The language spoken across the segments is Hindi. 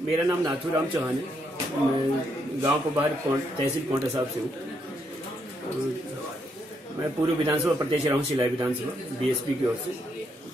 मेरा नाम नाथू राम चौहान है। मैं गाँव को बाहर तहसील कोंटा साहब से हूँ। मैं पूर्व विधानसभा प्रदेश रहा हूँ, शिलाई विधानसभा, बीएसपी की ओर से।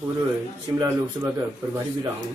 पूर्व शिमला लोकसभा का प्रभारी भी रहा हूँ।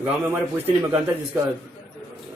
गाँव में हमारा पुश्तनी मकान था जिसका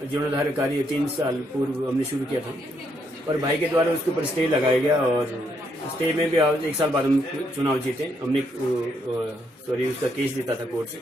जीर्णोद्धार कार्य तीन साल पूर्व हमने शुरू किया था। पर भाई के द्वारा उसके ऊपर स्टे लगाया गया और स्टे में भी एक साल बाद हम चुनाव जीते। हमने सॉरी उसका केस जीता था कोर्ट से।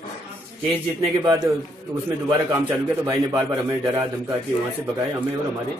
केस जीतने के बाद उसमें दोबारा काम चालू किया तो भाई ने बार बार हमें डरा, धमका के वहाँ से भगाए, हमें और हमारे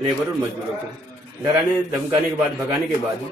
लेबर और मजदूरों को। डराने, धमकाने के बाद, भगाने के बाद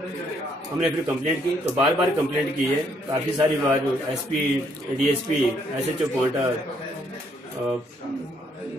हमने फिर कंप्लेंट की। तो बार बार कंप्लेंट की है। काफ़ी सारी बार एसपी डीएसपी एसएचओ पोर्टा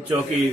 चौकी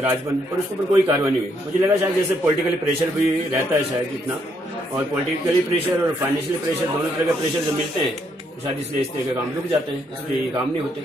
राजबंद, पर उसके ऊपर कोई कार्रवाई नहीं हुई। मुझे लगा शायद जैसे पॉलिटिकली प्रेशर भी रहता है शायद इतना। और पॉलिटिकली प्रेशर और फाइनेंशियल प्रेशर दोनों तरह के प्रेशर जब मिलते हैं शायद इसलिए इस तरह के काम रुक जाते हैं इसलिए काम नहीं होते।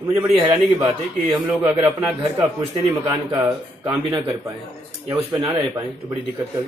तो मुझे बड़ी हैरानी की बात है कि हम लोग अगर अपना घर का पुश्तनी मकान का काम भी ना कर पाए या उस पर ना रह पाए तो बड़ी दिक्कत का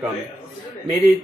काम है। मेरी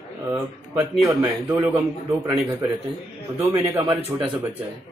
पत्नी और मैं दो लोग हम दो पुराने घर पर रहते हैं और दो महीने का हमारा छोटा सा बच्चा है।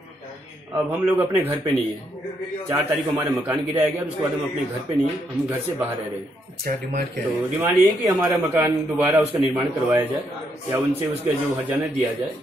अब हम लोग अपने घर पे नहीं है। चार तारीख को हमारा मकान गिराया गया उसके बाद हम अपने घर पे नहीं है हम घर से बाहर रह रहे हैं। क्या डिमांड क्या तो डिमांड ये है कि हमारा मकान दोबारा उसका निर्माण करवाया जाए या उनसे उसका जो हर्जाना दिया जाए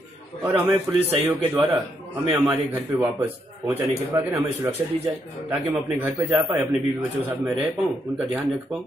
और हमें पुलिस सहयोग के द्वारा हमें हमारे घर पे वापस पहुँचाने की कृपा करें हमें सुरक्षा दी जाए ताकि हम अपने घर पे जा पाए अपने बीवी बच्चों के साथ में रह पाऊँ उनका ध्यान रख पाऊँ।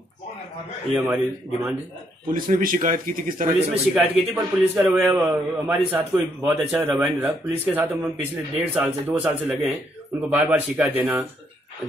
ये हमारी डिमांड है। पुलिस ने भी शिकायत की थी किस तरह पुलिस में शिकायत की थी पर पुलिस का रवैया हमारे साथ कोई बहुत अच्छा रवैया नहीं रहा। पुलिस के साथ हम पिछले डेढ़ साल से दो साल से लगे हैं। उनको बार बार शिकायत देना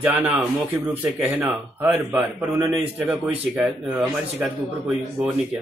जाना मौखिक रूप से कहना हर बार। पर उन्होंने इस तरह कोई शिकायत हमारी शिकायत के ऊपर कोई गौर नहीं किया।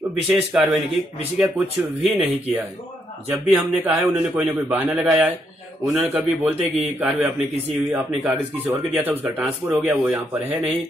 तो विशेष कार्रवाई नहीं की किसी का कुछ भी नहीं किया है। जब भी हमने कहा है, उन्होंने कोई ना कोई बहाना लगाया है। उन्होंने कभी बोलते कि कार्य आपने किसी, आपने कागज़ किसी और को दिया था, उसका ट्रांसफ़र हो गया, वो यहाँ पर है नहीं,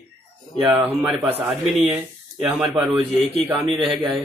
या हमारे पास आदमी नहीं है, या हमारे पास रोज एक ही काम नहीं रह गया है।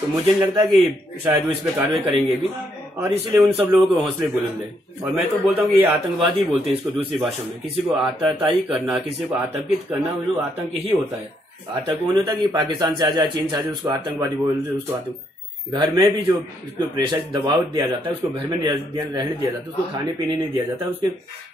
तो मुझे नहीं लगता कि शायद वो इस पर कार्रवाई करेंगे भी, और इसलिए उन सब लोगों के हौसले बुलंद है। और मैं तो बोलता हूँ कि ये आतंकवादी बोलते हैं इसको दूसरी भाषा में। किसी को आतताई करना, किसी को आतंकित करना, वो आतंक ही होता है। आतंक वो नहीं होता कि पाकिस्तान से आ जाए, चीन से आ जाए, उसको आतंकवादी बोलते उसको आतंक घर में भी जो उसको प्रेशर दबाव दिया जाता है, उसको घर में रहने दिया जाता है, उसको खाने पीने नहीं दिया जाता, उसके,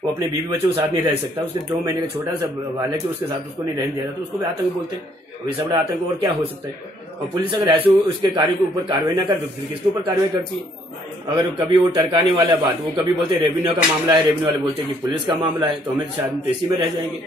वो अपने बीवी बच्चों के साथ नहीं रह सकता, उसके दो महीने का छोटा सा वाल है, उसके साथ उसको नहीं रहने दिया जाता, उसको भी आतंक बोलते हैं। अभी सब आतंक और क्या हो सकता है? और पुलिस अगर ऐसे उसके कार्य के ऊपर कार्रवाई ना कर तो फिर किसके ऊपर कार्रवाई करती है? अगर कभी वो टरकाने वाला बात, वो कभी बोलते रेवेन्यू का मामला है रेवेन्यू वाले बोलते हैं कि पुलिस का मामला है तो हमें शायद हम में रह जाएँगे।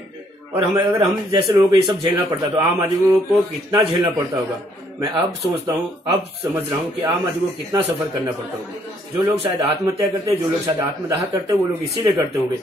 और हमें अगर हम जैसे लोगों को ये सब झेलना पड़ता तो आम आदमी को कितना झेलना पड़ता होगा? मैं अब सोचता हूँ, अब समझ रहा हूँ कि आम आदमी को कितना सफ़र करना पड़ता होगा। जो लोग शायद आत्महत्या करते हैं, जो लोग शायद आत्मदाह करते हैं, वो लोग इसीलिए करते होंगे।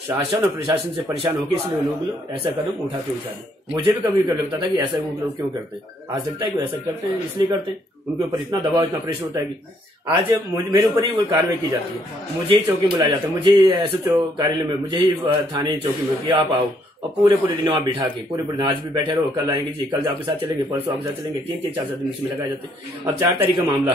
शासन और प्रशासन से परेशान होकर इसलिए लोग ऐसा कदम उठाते उठाते मुझे भी कभी लगता था कि ऐसा लोग क्यों करते आज लगता है कि ऐसा करते हैं, इसलिए करते हैं। उनके ऊपर इतना दबाव, इतना प्रेशर होता है कि आज मेरे ऊपर ही वो कार्रवाई की जाती है। मुझे ही चौकी बुलाया जाता है। मुझे एस कार्यालय में, मुझे ही थाने चौकी में आप आओ। और पूरे पूरे दिन वहाँ बिठा के, पूरे पूरे आज भी बैठे रहो, कल आएँगे जी, कल आपके साथ चलेंगे, परसों आपके साथ चलेंगे, तीन तीन, चार चार दिन इसमें लगाए जाते हैं। अब चार तारीख का मामला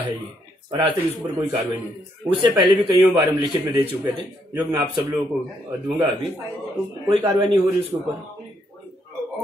है ये, और आज तक इस पर कोई कार्रवाई नहीं उससे पहले भी कई बार हम लिखित में दे चुके थे, जो मैं आप सब लोगों को दूँगा अभी। तो कोई कार्रवाई नहीं हो रही उसके ऊपर।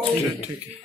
ठीक है।